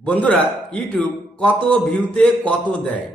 বন্ধুরা, ইউটিউব কত ভিউতে কত দেয়?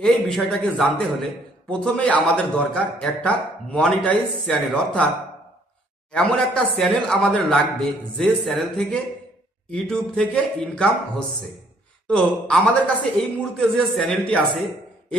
এই বিষয়টাকে জানতে হলে প্রথমেই আমাদের দরকার একটা মনিটাইজ চ্যানেল অর্থাৎ এমন একটা চ্যানেল আমাদের লাগবে যে চ্যানেল থেকে ইউটিউব থেকে ইনকাম হচ্ছে। তো আমাদের কাছে এই মুহূর্তে যে চ্যানেলটি আছে,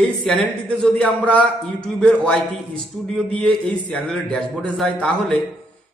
এই চ্যানেলটিতে যদি আমরা ইউটিউবের ওয়াইটি স্টুডিও দিয়ে এই চ্যানেলের ড্যাশবোর্ডে যাই, তাহলে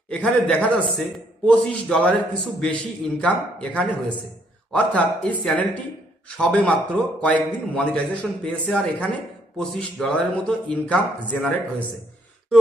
এখানে দেখা যাচ্ছে পঁচিশ ডলারের কিছু বেশি ইনকাম এখানে হয়েছে। অর্থাৎ এই চ্যানেলটি সবে মাত্র কয়েকদিন মনিটাইজেশন পেয়েছে আর এখানে পঁচিশ ডলারের মতো ইনকাম জেনারেট হয়েছে। তো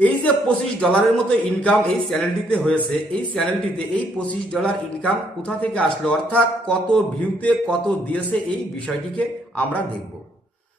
এই যে পঁচিশ ডলারের মতো ইনকাম এই চ্যানেলটিতে হয়েছে, এই চ্যানেলটিতে এই পঁচিশ ডলার ইনকাম কোথা থেকে আসলো, অর্থাৎ কত ভিউতে কত দিয়েছে এই বিষয়টিকে আমরা দেখব।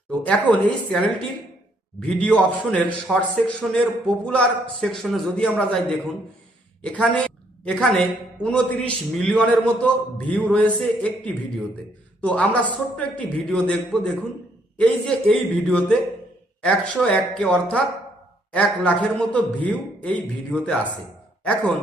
তো এখন এই চ্যানেলটির ভিডিও অপশনের শর্ট সেকশনের পপুলার সেকশনে যদি আমরা যাই দেখুন, এখানে এখানে উনত্রিশ মিলিয়নের মতো ভিউ রয়েছে একটি ভিডিওতে। তো আমরা ছোট্ট একটি ভিডিও দেখব, দেখুন। এই যে এই ভিডিওতে একশো এককে অর্থাৎ এক লাখের মতো ভিউ এই ভিডিওতে আছে এখন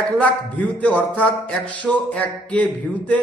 এক লাখ ভিউতে অর্থাৎ একশো এক কে ভিউতে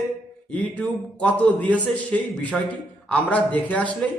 ইউটিউব কত দিয়েছে সেই বিষয়টি আমরা দেখে আসলেই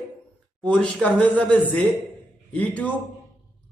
পরিষ্কার হয়ে যাবে যে ইউটিউব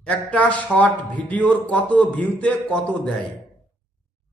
একটা শর্ট ভিডিওর কত ভিউতে কত দেয়।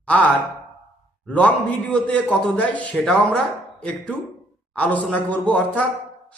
আর লং ভিডিওতে কত দেয় সেটাও আমরা একটু আলোচনা করব। অর্থাৎ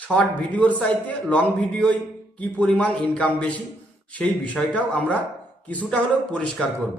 শর্ট ভিডিওর চাইতে লং ভিডিওয় কি পরিমাণ ইনকাম বেশি সেই বিষয়টাও আমরা কিছুটা হলেও পরিষ্কার করব।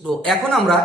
তো এখন আমরা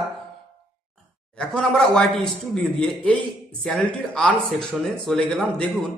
এখন আমরা ওয়াইটি স্টুডিও দিয়ে এই চ্যানেলটির আর্ন সেকশনে চলে গেলাম। দেখুন,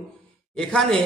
এখানে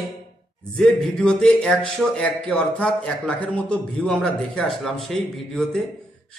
যে ভিডিওতে একশো এককে অর্থাৎ এক লাখের মতো ভিউ আমরা দেখে আসলাম, সেই ভিডিওতে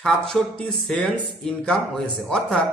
সাতষট্টি সেন্টস ইনকাম হয়েছে। অর্থাৎ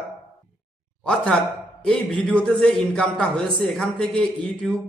অর্থাৎ এই ভিডিওতে যে ইনকামটা হয়েছে, এখান থেকে ইউটিউব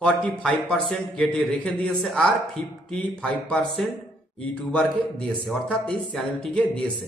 ফর্টি ফাইভ পার্সেন্ট কেটে রেখে দিয়েছে আর ফিফটি ফাইভ পার্সেন্ট ইউটিউবারকে দিয়েছে। অর্থাৎ এই চ্যানেলটিকে দিয়েছে।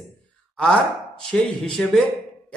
আর সেই হিসেবে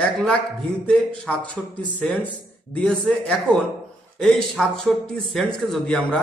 এক লাখ ভিউতে সাতষট্টি সেন্টস দিয়েছে। এখন এই সাতষট্টি সেন্টসকে যদি আমরা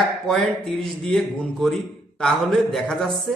এক পয়েন্ট তিরিশ দিয়ে গুণ করি, তাহলে দেখা যাচ্ছে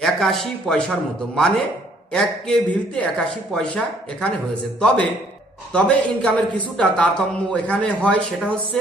একাশি পয়সার মতো। মানে এক কে ভিউতে একাশি পয়সা এখানে হয়েছে। তবে তবে ইনকামের কিছুটা তারতম্য এখানে হয়, সেটা হচ্ছে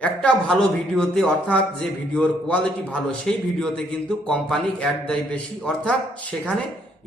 একটা ভালো ভিডিওতে, অর্থাৎ যে ভিডিওর কোয়ালিটি ভালো, সেই ভিডিওতে কিন্তু কোম্পানি অ্যাড দেয় বেশি, অর্থাৎ সেখানে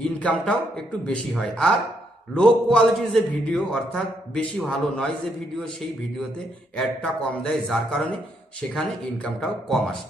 ইনকামটাও একটু বেশি হয়। আর লো কোয়ালিটির যে ভিডিও, অর্থাৎ বেশি ভালো নয় যে ভিডিও, সেই ভিডিওতে অ্যাডটা কম দেয়, যার কারণে সেখানে ইনকামটাও কম আসে।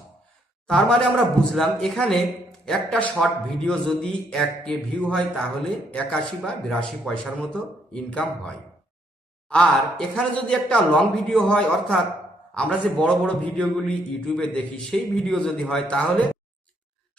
তার মানে আমরা বুঝলাম, এখানে একটা শর্ট ভিডিও যদি এক কে ভিউ হয়, তাহলে একাশি বা বিরাশি পয়সার মতো ইনকাম হয়। আর এখানে যদি একটা লং ভিডিও হয়, অর্থাৎ আমরা যে বড় বড় ভিডিওগুলি ইউটিউবে দেখি, সেই ভিডিও যদি হয়, তাহলে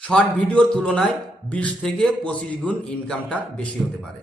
শর্ট ভিডিওর তুলনায় বিশ থেকে পঁচিশ গুণ ইনকামটা বেশি হতে পারে।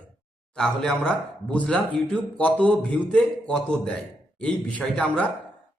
তাহলে আমরা বুঝলাম ইউটিউব কত ভিউতে কত দেয়। এই বিষয়টা আমরা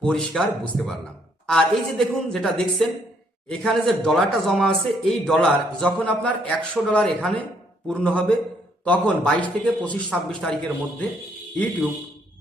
পরিষ্কার বুঝতে পারলাম। আর এই যে দেখুন, যেটা দেখছেন এখানে যে ডলারটা জমা আছে, এই ডলার যখন আপনার একশো ডলার এখানে পূর্ণ হবে, তখন বাইশ থেকে পঁচিশ, ছাব্বিশ তারিখের মধ্যে ইউটিউব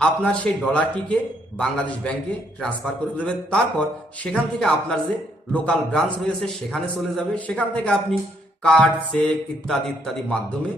আপনার সেই ডলারটিকে বাংলাদেশ ব্যাংকে ট্রান্সফার করে দেবে। তারপর সেখান থেকে আপনার যে লোকাল ব্রাঞ্চ রয়েছে, সেখানে চলে যাবে। সেখান থেকে আপনি কার্ড চেক ইত্যাদি ইত্যাদি মাধ্যমে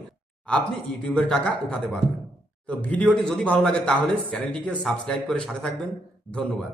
আপনি ইউটিউবের টাকা উঠাতে পারবেন। তো ভিডিওটি যদি ভালো লাগে, তাহলে চ্যানেলটিকে সাবস্ক্রাইব করে সাথে থাকবেন। ধন্যবাদ।